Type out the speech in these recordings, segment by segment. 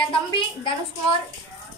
என் தம்பி தனுஷ்குமார்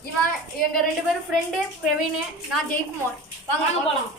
இவன் எங்க ரெண்டு பேரும் ஃப்ரெண்டு பிரவீன் நான் ஜெயக்குமார். வாங்க போலாம்.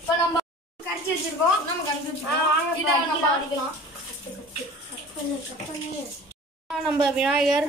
இப்போ நம்ம கரைச்சி வச்சிருக்கோம். நம்ம கரைச்சி வச்சிருக்கோம். இதை நம்ம அடிக்கலாம். நம்ம விநாயகர்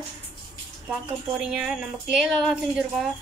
பார்க்க போறீங்க. நம்ம கிளேல தான் செஞ்சுருக்கோம்.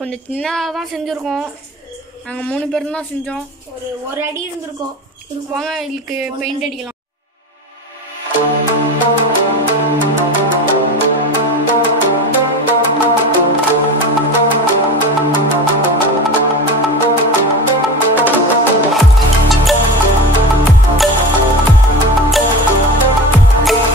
கொஞ்சம் சின்னதாக தான் செஞ்சுருக்கோம். நாங்கள் மூணு பேரும் தான் செஞ்சோம். ஒரு ஒரு அடி இருந்திருக்கும். வாங்க இதுக்கு பெயிண்ட் அடிக்கலாம்.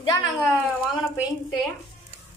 இதான் நாங்க வாங்கின பெயிண்ட்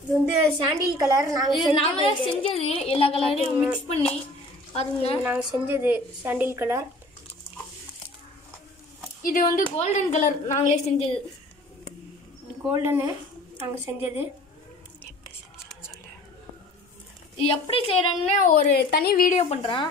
இது வந்து சாண்டில் கலர் நாங்க இது நாங்களே செஞ்சது. எல்லா கலரையும் மிக்ஸ் பண்ணி பாருங்க இது நாங்க செஞ்சது சாண்டில் கலர் இது வந்து கோல்டன் கலர் நாங்களே செஞ்சது. கோல்டனு நாங்க செஞ்சது. இது எப்படி செய்யறேன்னு ஒரு தனி வீடியோ பண்றேன்.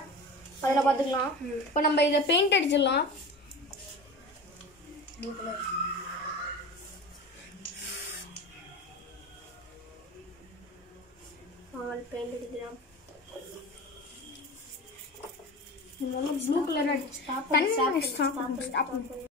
அதில் பார்த்துக்கலாம் இப்போ நம்ம இதை பெயிண்ட் அடிச்சிடலாம். நாங்கள் பெயிண்ட் அடிக்கலாம் ப்ளூ கலர் அடிச்சு தண்ணி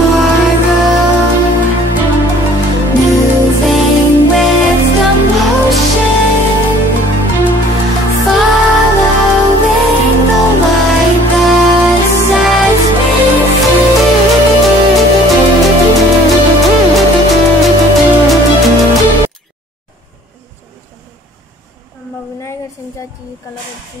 ஸ்டாப் கலர் அடிச்சு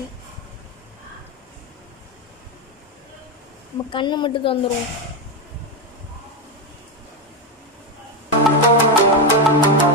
நம்ம கண்ணை மட்டும் தந்துடும்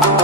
you.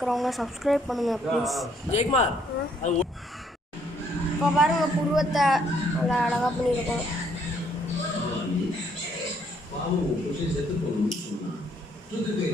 பார்க்குறவங்க சப்ஸ்கிரைப் பண்ணுங்க ப்ளீஸ் ஜெயக்குமார் இப்போ பாருங்க புருவத்தை நல்லா அழகாக பண்ணியிருக்கோம்.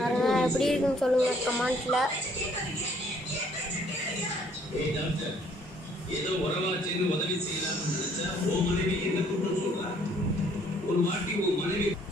பாருங்க எப்படி இருக்குன்னு சொல்லுங்க கமெண்ட்ல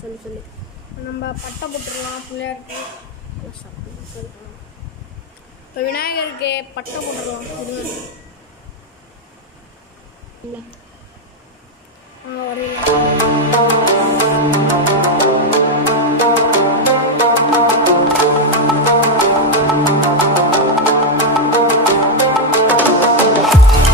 சொல்லு சொல்லு. நம்ம பட்டை போட்டுடலாம் பிள்ளையாருக்கு. இப்போ விநாயகருக்கு பட்டை போட்டுருவோம் கொடுங்க ஆ வரையில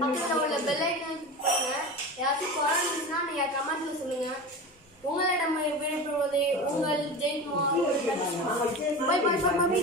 பக்கத்துல உள்ள பெல் ஐக்கான் பண்ணுங்க ஏதாச்சும் குறை இருந்துச்சுன்னா கமெண்ட்ல சொல்லுங்க. உங்களிடம் விடைபெறுவது உங்கள் Jayakumar bye bye bye bye